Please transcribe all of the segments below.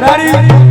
Ready?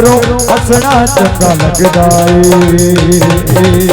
ਮਗਰੋਂ ਹੱਸਣਾ ਚੰਗਾ ਲੱਗਦਾ ਏ।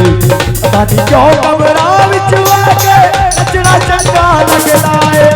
ਪਤਾ ਕਿਉਂ ਕਬਰਾਂ ਵਿੱਚ ਆ ਕੇ ਨੱਚਣਾ ਚੰਗਾ ਲੱਗਦਾ ਏ।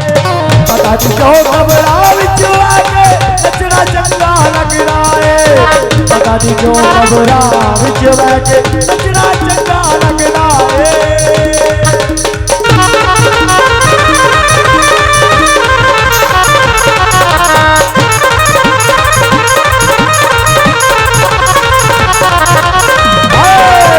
ਪਤਾ ਨਹੀਂ ਕਿਉਂ ਕਬਰਾਂ ਵਿੱਚ ਆ ਕੇ ਨੱਚਣਾ ਚੰਗਾ ਲੱਗਦਾ ਏ। ਪਤਾ ਨਹੀਂ ਕਿਉਂ ਕਬਰਾਂ ਵਿੱਚ ਬਹਿ ਕੇ ਨੱਚਣਾ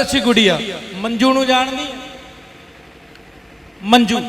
ਇੱਕ ਗੱਲ ਗੁੜੀਆ ਮੰਜੂ ਨੂੰ ਜਾਣਦੀ ਮੰਜੂ।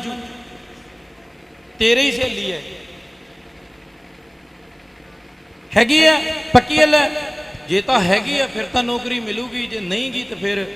ਤੇਰੇ ਹੀ ਸਹੇਲੀ ਹੈ ਹੈਗੀ ਆ ਪੱਕੀ ਗੱਲ ਹੈ ਜੇ ਤਾਂ ਹੈਗੀ ਆ ਫਿਰ ਤਾਂ ਨੌਕਰੀ ਮਿਲੂਗੀ। ਜੇ ਨਹੀਂ ਗੀ ਤਾਂ ਫਿਰ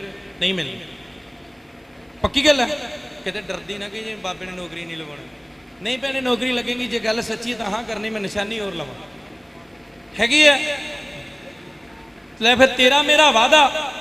ਨਹੀਂ ਮਿਲਣੀ। ਪੱਕੀ ਗੱਲ ਹੈ ਕਿਤੇ ਡਰਦੀ ਨਾ ਕਿ ਜੇ ਬਾਬੇ ਨੇ ਨੌਕਰੀ ਨਹੀਂ ਲਵਾਉਣੀ। ਨਹੀਂ ਭੈਣੇ, ਨੌਕਰੀ ਲੱਗੇਗੀ। ਜੇ ਗੱਲ ਸੱਚੀ ਤਾਂ ਹਾਂ ਕਰਨੀ, ਮੈਂ ਨਿਸ਼ਾਨੀ ਹੋਰ ਲਵਾਂ। ਹੈਗੀ ਆ ਲੈ ਫਿਰ ਤੇਰਾ ਮੇਰਾ ਵਾਦਾ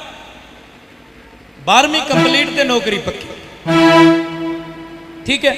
12ਵੀਂ ਕੰਪਲੀਟ ਤੇ ਨੌਕਰੀ ਪੱਕੀ। ਠੀਕ ਹੈ?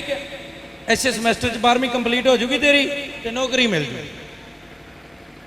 ਐਸੇ ਸਮੈਸਟਰ ਚ 12ਵੀਂ ਕੰਪਲੀਟ ਹੋ ਜੂਗੀ ਤੇਰੀ ਤੇ ਨੌਕਰੀ ਮਿਲ ਜੂ।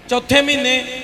ਚੌਥੇ ਮਹੀਨੇ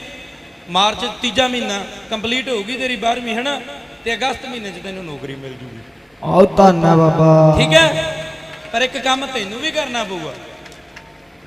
ਮਾਰਚ ਤੀਜਾ ਮਹੀਨਾ ਕੰਪਲੀਟ ਹੋਊਗੀ ਤੇਰੀ 12ਵੀਂ ਹੈਨਾ? ਤੇ ਅਗਸਤ ਮਹੀਨੇ ਚ ਤੈਨੂੰ ਨੌਕਰੀ ਮਿਲ ਜੂਗੀ। ਆਉ ਧੰਨਾ ਬਾਬਾ। ਠੀਕ ਹੈ? ਪਰ ਇੱਕ ਕੰਮ ਤੈਨੂੰ ਵੀ ਕਰਨਾ ਪਊਗਾ।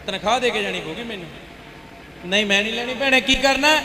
ਤਨਖਾਹ ਦੇ ਕੇ ਜਾਣੀ ਪਊਗੀ ਮੈਨੂੰ। ਨਹੀਂ ਮੈਂ ਨਹੀਂ ਲੈਣੀ ਭੈਣੇ ਕੀ ਕਰਨਾ?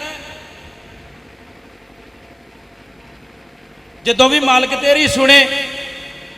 ਜਦੋਂ ਵੀ ਮਾਲਕ ਤੇਰੀ ਸੁਣੇ,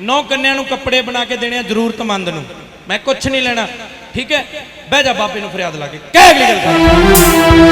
ਨੌ ਕੰਨਿਆਂ ਨੂੰ ਕੱਪੜੇ ਬਣਾ ਕੇ ਦੇਣੇ ਆ ਜ਼ਰੂਰਤਮੰਦ ਨੂੰ। ਮੈਂ ਕੁਝ ਨਹੀਂ ਲੈਣਾ। ਠੀਕ ਹੈ? ਬਹਿ ਜਾ ਬਾਬੇ ਨੂੰ ਫਰਿਆਦ ਲਾ ਕੇ। ਕਹਿ ਅਗਲੀ ਗੱਲ ਕਰ।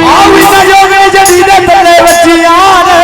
ਆਉ ਇਸ ਜੋਗੇ ਜਦੀ ਦੇ ਥੱਲੇ ਬੱਚੀਆਂ ਨੇ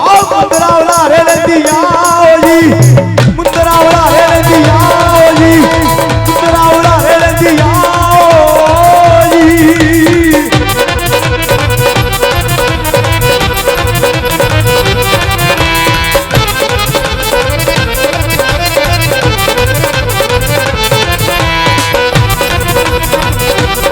ਆਉ ਮੁੰਦਰਾ ਉਲਾਰੇ ਲੈਂਦੀਆਂ ਓ ਜੀ।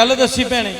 ਗੱਲ ਦੱਸੀ ਭੈਣੇ।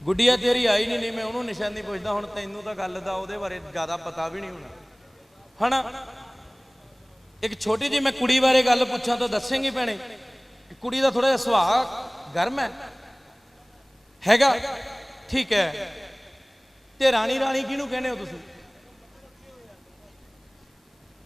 ਗੁੱਡੀਆ ਤੇਰੀ ਆਈ ਨਹੀਂ ਨਹੀਂ ਮੈਂ ਉਹਨੂੰ ਨਿਸ਼ਾਨੀ ਪੁੱਛਦਾ। ਹੁਣ ਤੈਨੂੰ ਤਾਂ ਗੱਲ ਦਾ ਉਹਦੇ ਬਾਰੇ ਜ਼ਿਆਦਾ ਪਤਾ ਵੀ ਨਹੀਂ ਹੋਣਾ। ਹਨਾ ਇੱਕ ਛੋਟੀ ਜਿਹੀ ਮੈਂ ਕੁੜੀ ਬਾਰੇ ਗੱਲ ਪੁੱਛਾਂ ਤਾਂ ਦੱਸੇਂਗੀ ਭੈਣੇ। ਕੁੜੀ ਦਾ ਥੋੜਾ ਜਿਹਾ ਸੁਭਾਅ ਗਰਮ ਹੈ। ਹੈਗਾ? ਠੀਕ ਹੈ। ਤੇ ਰਾਣੀ ਰਾਣੀ ਕਿਹਨੂੰ ਕਹਿੰਦੇ ਹੋ ਤੁਸੀਂ?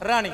ਰਾਣੀ।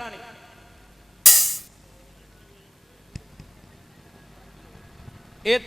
ਇਹ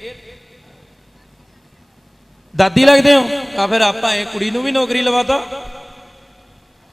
ਦਾਦੀ ਲੱਗਦੇ ਹੋ? ਆ ਫਿਰ ਆਪਾਂ ਇਹ ਕੁੜੀ ਨੂੰ ਵੀ ਨੌਕਰੀ ਲਵਾਤਾ।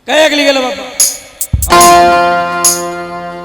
ਕਹੇ ਅਗਲੀ ਗੱਲ ਬਾਬਾ।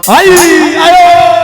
ਆਈ ਆਇਓ।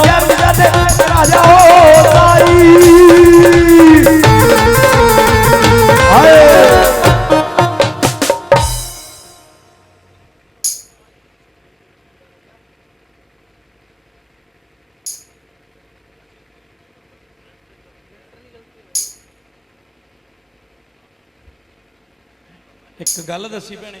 ਗੱਲ ਦੱਸੀ ਭੈਣੇ।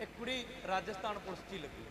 ਇੱਕ ਕੁੜੀ ਰਾਜਸਥਾਨ ਪੁਲਿਸ 'ਚ ਹੀ ਲੱਗੀ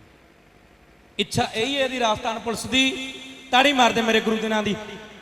ਇੱਛਾ ਇਹੀ ਹੈ ਇਹਦੀ ਰਾਜਸਥਾਨ ਪੁਲਿਸ ਦੀ ਤਾੜੀ ਮਾਰਦੇ ਮੇਰੇ ਗੁਰੂ ਦੇ ਨਾਂ ਦੀ।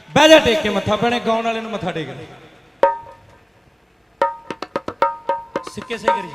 ਬਹਿ ਜਾ ਟੇਕ ਕੇ ਮੱਥਾ ਭੈਣੇ ਗਾਉਣ ਵਾਲੇ ਨੂੰ ਮੱਥਾ ਟੇਕ। ਦੇ ਸਿੱਕੇ ਸੇ ਕਰੀ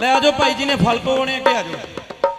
ਲੈ ਆਜੋ ਭਾਈ ਜੀ ਨੇ ਫਲ ਪਵਾਉਣੇ ਅੱਗੇ ਆਜੋ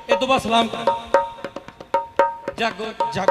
ਇਹ ਤੋਂ ਬਾਅਦ ਸਲਾਮ ਕਰ। ਜਾਗੋ ਜਗ।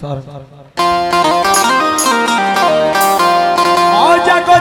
ਸਰ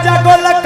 ਆ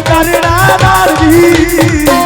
ਦਾਦਾ ਮੋਤੀ ਕਰਨਾ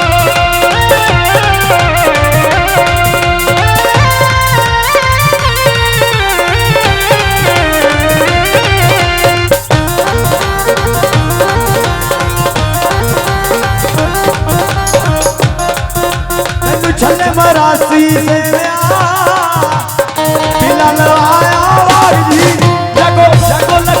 ਜਗੋ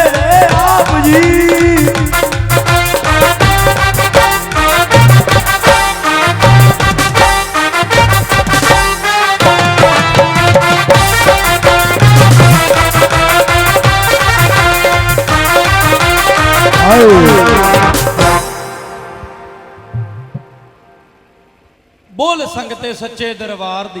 ਬੋਲ ਸੱਚੇ ਦਰਬਾਰ ਦੀ,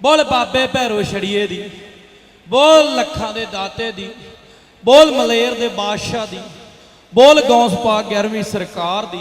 ਬੋਲ ਬਾਬੇ ਭੈਰੋ ਛੜੀਏ ਦੀ, ਬੋਲ ਲੱਖਾਂ ਦੇ ਦਾਤੇ ਦੀ, ਬੋਲ ਮਲੇਰ ਦੇ ਬਾਦਸ਼ਾਹ ਦੀ, ਬੋਲ ਗੌਸ ਪਾਕ 11ਵੀਂ ਸਰਕਾਰ ਦੀ,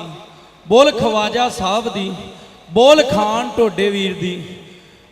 ਬੋਲ ਖਵਾਜਾ ਸਾਹਿਬ ਦੀ, ਬੋਲ ਖਾਨ ਢੋਡੇ ਵੀਰ ਦੀ,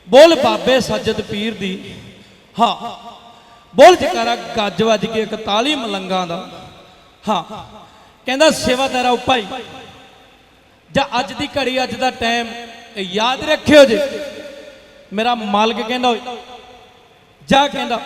ਬੋਲ ਬਾਬੇ ਸੱਜਦ ਪੀਰ ਦੀ, ਹਾਂ, ਬੋਲ ਜਕਾਰਾ ਗੱਜ ਵੱਜ ਕੇ 41 ਮਲੰਗਾਂ ਦਾ, ਹਾਂ, ਕਹਿੰਦਾ ਸੇਵਾਦਾਰਾ ਉਪਾਈ, ਜਾਂ ਅੱਜ ਦੀ ਘੜੀ, ਅੱਜ ਦਾ ਟਾਈਮ ਯਾਦ ਰੱਖਿਓ ਜੀ। ਮੇਰਾ ਮਾਲਕ ਕਹਿੰਦਾ ਓਏ, ਜਾ ਕਹਿੰਦਾ,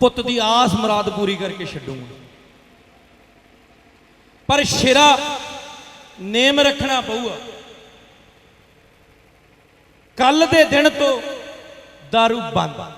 ਪੁੱਤ ਦੀ ਆਸ ਮੁਰਾਦ ਪੂਰੀ ਕਰਕੇ ਛੱਡੂਗਾ। ਪਰ ਸ਼ੇਰਾ ਨੇਮ ਰੱਖਣਾ ਪਊਗਾ। ਕੱਲ ਦੇ ਦਿਨ ਤੋਂ दारू ਬੰਦ।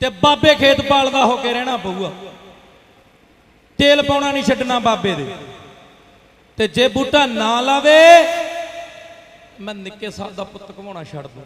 ਤੇ ਬਾਬੇ ਖੇਤ ਪਾਲਦਾ ਹੋ ਕੇ ਰਹਿਣਾ ਪਊਗਾ। ਤੇਲ ਪਾਉਣਾ ਨਹੀਂ ਛੱਡਣਾ ਬਾਬੇ ਦੇ। ਤੇ ਜੇ ਬੂਟਾ ਨਾ ਲਾਵੇ ਮੈਂ ਨਿੱਕੇ ਸਾਹਿਬ ਦਾ ਪੁੱਤ ਘਵਾਉਣਾ ਛੱਡ ਦੂੰ।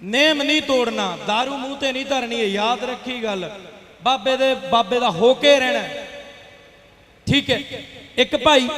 ਨੇਮ ਨਹੀਂ ਤੋੜਨਾ दारू ਮੂੰਹ ਤੇ ਨਹੀਂ ਧਰਨੀ ਹੈ ਯਾਦ ਰੱਖੀ ਗੱਲ। ਬਾਬੇ ਦੇ, ਬਾਬੇ ਦਾ ਹੋ ਕੇ ਰਹਿਣਾ। ਠੀਕ ਹੈ, ਇੱਕ ਭਾਈ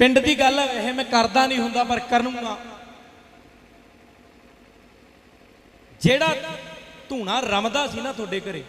ਪਿੰਡ ਦੀ ਗੱਲ ਹੈ, ਇਹ ਮੈਂ ਕਰਦਾ ਨਹੀਂ ਹੁੰਦਾ, ਪਰ ਕਰੂੰਗਾ। ਜਿਹੜਾ ਧੂਣਾ ਰਮਦਾ ਸੀ ਨਾ ਤੁਹਾਡੇ ਘਰੇ,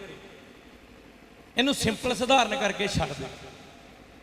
ਇਹਨੂੰ ਸਿੰਪਲ ਸਧਾਰਨ ਕਰਕੇ ਛੱਡ ਦੇ।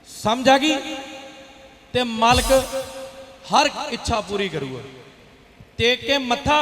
ਸਮਝ ਆ ਗਈ? ਤੇ ਮਾਲਕ ਹਰ ਇੱਛਾ ਪੂਰੀ ਕਰੂਗਾ। ਟੇਕ ਕੇ ਮੱਥਾ,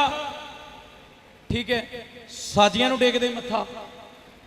ਠੀਕ ਹੈ, ਸਾਜੀਆਂ ਨੂੰ ਟੇਕਦੇ ਮੱਥਾ,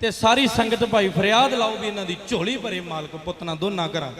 ਤੇ ਸਾਰੀ ਸੰਗਤ ਭਾਈ ਫਰਿਆਦ ਲਾਓ ਵੀ ਇਹਨਾਂ ਦੀ ਝੋਲੀ ਭਰੇ ਮਾਲਕ ਪੁੱਤਨਾ ਦੋਨਾਂ ਘਰਾਂ।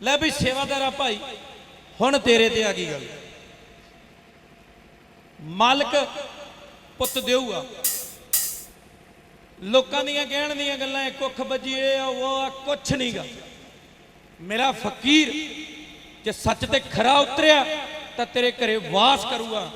ਲੈ ਵੀ ਸੇਵਾਦਾਰਾ ਭਾਈ, ਹੁਣ ਤੇਰੇ ਤੇ ਆ ਗਈ ਗੱਲ। ਮਾਲਕ ਪੁੱਤ ਦੇਊਗਾ। ਲੋਕਾਂ ਦੀਆਂ ਕਹਿਣ ਦੀਆਂ ਗੱਲਾਂ ਇਹ ਕੁੱਖ ਵੱਜੀਏ ਆ ਉਹ ਆ ਕੁਛ ਨਹੀਂਗਾ ਮੇਰਾ ਫਕੀਰ ਜੇ ਸੱਚ ਤੇ ਖਰਾ ਉਤਰਿਆ, ਤਾਂ ਤੇਰੇ ਘਰੇ ਵਾਸ ਕਰੂਗਾ।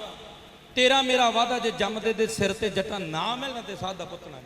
ਤੇਰਾ ਮੇਰਾ ਵਾਦਾ ਜੇ ਜੰਮਦੇ ਦੇ ਸਿਰ ਤੇ ਜਟਾ ਨਾ ਮਿਲਣਾ ਤੇ ਸਾਧ ਦਾ ਪੁੱਤ ਨਾ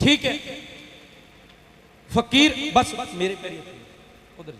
ਠੀਕ ਹੈ। ਫਕੀਰ, ਬਸ ਮੇਰੇ ਪੈਰੀ ਉਧਰ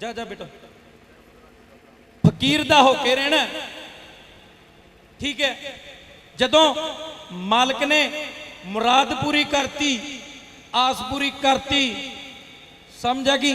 ਜਾ ਜਾ ਬੇਟਾ। ਫਕੀਰ ਦਾ ਹੋ ਕੇ ਰਹਿਣਾ। ਠੀਕ ਹੈ। ਜਦੋਂ ਮਾਲਕ ਨੇ ਮੁਰਾਦ ਪੂਰੀ ਕਰਤੀ, ਆਸ ਪੂਰੀ ਕਰਤੀ। ਸਮਝ ਆ ਗਈ?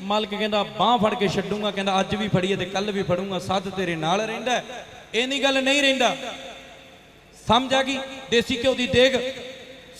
ਮਾਲਕ ਕਹਿੰਦਾ, ਬਾਹ ਫੜ ਕੇ ਛੱਡੂਗਾ, ਕਹਿੰਦਾ, ਅੱਜ ਵੀ ਫੜੀਏ ਤੇ ਕੱਲ ਵੀ ਫੜੂਗਾ ਸੱਦ ਤੇਰੇ ਨਾਲ ਰਹਿੰਦਾ ਇਹ ਨਹੀਂ ਗੱਲ ਨਹੀਂ ਰਹਿੰਦਾ। ਸਮਝ ਆ ਗਈ? ਦੇਸੀ ਘਿਓ ਦੀ ਦੇਗ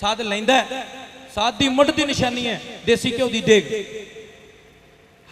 ਸਾਧ ਲੈਂਦਾ ਸਾਧ ਦੀ ਮੁੱਢ ਦੀ ਨਿਸ਼ਾਨੀ ਹੈ, ਦੇਸੀ ਘਿਓ ਦੀ ਦੇਗ।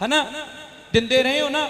ਹਨਾ? ਦਿੰਦੇ ਰਹੇ ਹੋ ਨਾ?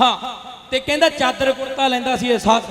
ਹਾਂ। ਤੇ ਕਹਿੰਦਾ ਚਾਦਰ ਕੁੜਤਾ ਲੈਂਦਾ ਸੀ ਇਹ ਸਾਧ।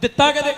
ਦਿੱਤਾ ਕਦੇ?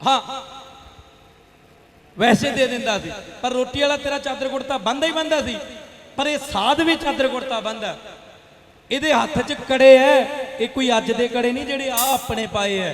ਹਾਂ। ਵੈਸੇ ਦੇ ਦਿੰਦਾ ਸੀ, ਪਰ ਰੋਟੀ ਵਾਲਾ ਤੇਰਾ ਚਾਦਰ ਕੁੜਤਾ ਬੰਦਾ ਹੀ ਬੰਦਾ ਸੀ। ਪਰ ਇਹ ਸਾਧ ਵੀ ਚਾਦਰ ਕੁੜਤਾ ਬੰਦਾ ਇਹਦੇ ਹੱਥ 'ਚ ਕੜੇ ਐ ਇਹ ਕੋਈ ਅੱਜ ਦੇ ਕੜੇ ਨਹੀਂ ਜਿਹੜੇ ਆ ਆਪਣੇ ਪਾਏ ਐ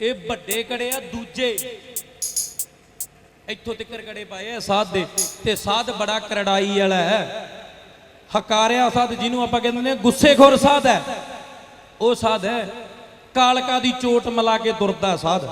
ਇਹ ਵੱਡੇ ਕੜੇ ਆ, ਦੂਜੇ। ਇੱਥੋਂ ਤੱਕਰ ਕੜੇ ਪਾਏ ਆ ਸਾਧ ਦੇ। ਤੇ ਸਾਧ ਬੜਾ ਕਰੜਾਈ ਵਾਲਾ ਹੈ। ਹਕਾਰਿਆ ਸਾਧ ਜਿਹਨੂੰ ਆਪਾਂ ਕਹਿੰਦੇ ਨੇ ਗੁੱਸੇਖੋਰ ਸਾਧ ਹੈ। ਉਹ ਸਾਧ ਹੈ ਕਾਲਕਾ ਦੀ ਚੋਟ ਮਿਲਾ ਕੇ ਦੁਰਦਾ ਸਾਧ।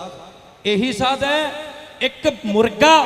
ਇਹੀ ਸਾਧ ਹੈ, ਇੱਕ ਮੁਰਗਾ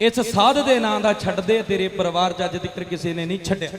ਇਸ ਸਾਧ ਦੇ ਨਾਂ ਦਾ ਛੱਡਦੇ ਤੇਰੇ ਪਰਿਵਾਰ ਚ ਅੱਜ ਤੱਕ ਕਿਸੇ ਨੇ ਨਹੀਂ ਛੱਡਿਆ।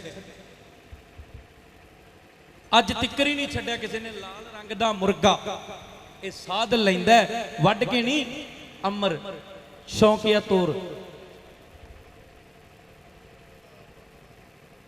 ਅੱਜ ਤੱਕ ਹੀ ਨਹੀਂ ਛੱਡਿਆ ਕਿਸੇ ਨੇ, ਲਾਲ ਰੰਗ ਦਾ ਮੁਰਗਾ। ਇਹ ਸਾਧ ਲੈਂਦਾ ਵੱਢ ਕੇ ਨਹੀਂ, ਅਮਰ ਸ਼ੌਂਕੀਆ ਤੋਰ।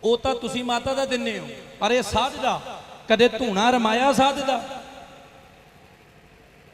ਉਹ ਤਾਂ ਤੁਸੀਂ ਮਾਤਾ ਦਾ ਦਿੰਨੇ ਹੋ, ਪਰ ਇਹ ਸਾਧ ਦਾ, ਕਦੇ ਧੂਣਾ ਰਮਾਇਆ ਸਾਧ ਦਾ?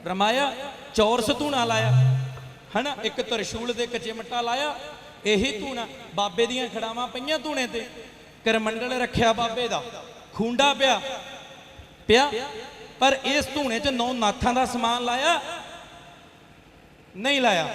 ਰਮਾਇਆ ਚੌਰਸ ਧੂਣਾ ਲਾਇਆ। ਹਨਾ? ਇੱਕ ਤਰਸ਼ੂਲ ਦੇ ਇੱਕ ਚਿਮਟਾ ਲਾਇਆ, ਇਹੀ ਧੂਣਾ। ਬਾਬੇ ਦੀਆਂ ਖੜਾਵਾਂ ਪਈਆਂ ਧੂਣੇ ਤੇ। ਕਰਮੰਡਲ ਰੱਖਿਆ ਬਾਬੇ ਦਾ। ਖੁੰਡਾ ਪਿਆ। ਪਿਆ। ਪਰ ਇਸ ਧੂਣੇ 'ਚ ਨੌ ਨਾਥਾਂ ਦਾ ਸਮਾਨ ਲਾਇਆ। ਨਹੀਂ ਲਾਇਆ।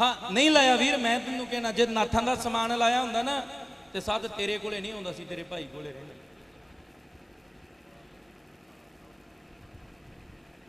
ਹਾਂ, ਨਹੀਂ ਲਾਇਆ ਵੀਰ, ਮੈਂ ਤੈਨੂੰ ਕਹਿਣਾ, ਜੇ ਨਾਥਾਂ ਦਾ ਸਮਾਨ ਲਾਇਆ ਹੁੰਦਾ ਨਾ, ਤੇ ਸਾਧ ਤੇਰੇ ਕੋਲੇ ਨਹੀਂ ਹੁੰਦਾ ਸੀ, ਤੇਰੇ ਭਾਈ ਕੋਲੇ ਰਹਿੰਦਾ।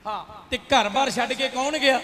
ਹਾਂ ਤੇ ਘਰ-ਬਾਰ ਛੱਡ ਕੇ ਕੌਣ ਗਿਆ?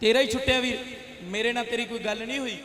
ਤੇਰਾ ਹੀ ਛੁੱਟਿਆ ਵੀਰ। ਮੇਰੇ ਨਾਲ ਤੇਰੀ ਕੋਈ ਗੱਲ ਨਹੀਂ ਹੋਈ।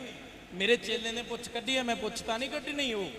ਮੇਰੇ ਚੇਲੇ ਨੇ ਪੁੱਛ ਕੱਢੀ ਆ, ਮੈਂ ਪੁੱਛ ਤਾਂ ਨਹੀਂ ਕੱਢੀ ਨਹੀਂ ਉਹ।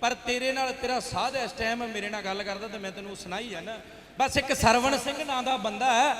ਪਰ ਤੇਰੇ ਨਾਲ ਤੇਰਾ ਸਾਧ ਇਸ ਟਾਈਮ ਮੇਰੇ ਨਾਲ ਗੱਲ ਕਰਦਾ ਤੇ ਮੈਂ ਤੈਨੂੰ ਸੁਣਾਈ ਜਾਣਾ ਬਸ ਇੱਕ ਸਰਵਣ ਸਿੰਘ ਨਾਂ ਦਾ ਬੰਦਾ ਹੈ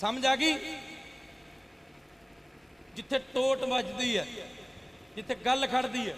ਸਮਝ ਆ ਗਈ? ਜਿੱਥੇ ਟੋਟ ਵੱਜਦੀ ਹੈ ਜਿੱਥੇ ਗੱਲ ਖੜਦੀ ਹੈ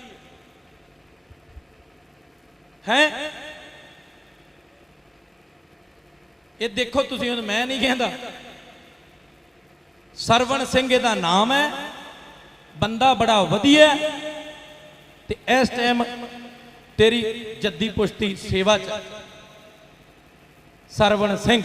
ਹੈ? ਇਹ ਦੇਖੋ ਤੁਸੀਂ ਹੁਣ ਮੈਂ ਨਹੀਂ ਕਹਿੰਦਾ। ਸਰਵਣ ਸਿੰਘ ਇਹਦਾ ਨਾਮ ਹੈ, ਬੰਦਾ ਬੜਾ ਵਧੀਆ ਤੇ ਇਸ ਟਾਈਮ ਤੇਰੀ ਜੱਦੀ ਪੁਸ਼ਤੀ ਸੇਵਾ ਚ ਸਰਵਣ ਸਿੰਘ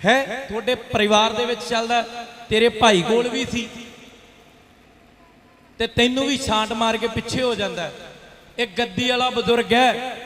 ਹੈ, ਤੁਹਾਡੇ ਪਰਿਵਾਰ ਦੇ ਵਿੱਚ ਚੱਲਦਾ ਤੇਰੇ ਭਾਈ ਕੋਲ ਵੀ ਸੀ ਤੇ ਤੈਨੂੰ ਵੀ ਛਾਂਟ ਮਾਰ ਕੇ ਪਿੱਛੇ ਹੋ ਜਾਂਦਾ ਇਹ ਗੱਦੀ ਵਾਲਾ ਬਜ਼ੁਰਗ ਹੈ।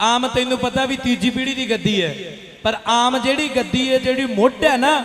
ਆਮ ਤੈਨੂੰ ਪਤਾ ਵੀ ਤੀਜੀ ਪੀੜ੍ਹੀ ਦੀ ਗੱਦੀ ਹੈ। ਪਰ ਆਮ ਜਿਹੜੀ ਗੱਦੀ ਹੈ, ਜਿਹੜੀ ਮੁੱਢ ਹੈ ਨਾ,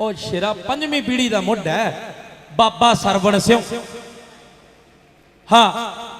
ਉਹ ਸ਼ੇਰਾ ਪੰਜਵੀਂ ਪੀੜ੍ਹੀ ਦਾ ਮੁੱਢ ਹੈ। ਬਾਬਾ ਸਰਵਣ ਸਿੰਘ ਹਾਂ,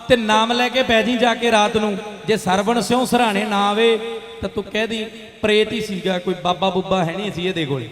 ਤੇ ਨਾਮ ਲੈ ਕੇ ਬਹਿ ਜੀ ਜਾ ਕੇ ਰਾਤ ਨੂੰ। ਜੇ ਸਰਵਣ ਸਿਉ ਸਰਾਣੇ ਨਾ ਆਵੇ, ਤਾਂ ਤੂੰ ਕਹਿ ਦੀ, ਪ੍ਰੇਤ ਹੀ ਸੀਗਾ, ਕੋਈ ਬਾਬਾ ਬੁੱਬਾ ਹੈ ਨਹੀਂ ਸੀ ਇਹਦੇ ਕੋਲ।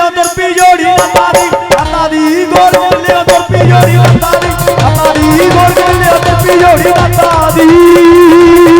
ਲਿਓ ਦੁਰਪੀ ਜੋੜੀ ਮਾਤਾ ਦੀ ਮਾਤਾ ਦੀ ਗੋਰ ਲਿਓ ਦੁਰਪੀ ਜੋੜੀ ਮਾਤਾ ਦੀ ਮਾਤਾ ਦੀ ਗੋਰ ਲਿਓ ਦੁਰਪੀ ਜੋੜੀ ਮਾਤਾ ਦੀ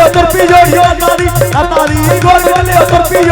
ਗੋਰ ਗੋਲੇ ਉਧਰ ਪੀ ਜੋੜੀ ਮਾਤਾ ਦੀ ਮਾਤਾ ਦੀ ਗੋਰ ਗੋਲੇ ਉਧਰ ਪੀ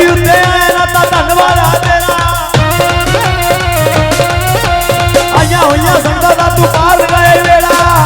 ਗੱਡੀ ਉੱਤੇ ਆਏ ਨਾ ਤਾਂ ਧੰਨਵਾਦ ਆ ਤੇਰਾ। ਆਈਆਂ ਹੋਈਆਂ ਸੰਗਤਾਂ ਦਾ ਤੂੰ ਪਾਰ ਗਏ ਵੇਲਾ।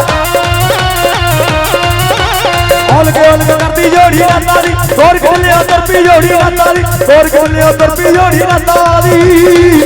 ਔਲ ਕੇ ਔਲ ਕੇ ਕਰਦੀ ਜੋੜੀ ਰਾਤਾਂ ਦੀ, ਹੋਰ ਕਿੱਲੇ ਉਧਰ ਪੀ ਜੋੜੀ ਰਾਤਾਂ ਦੀ, ਹੋਰ ਕਿੱਲੇ ਉਧਰ ਪੀ ਜੋੜੀ ਰਾਤਾਂ ਦੀ।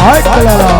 ਹਾਏ ਕਲਾਲਾ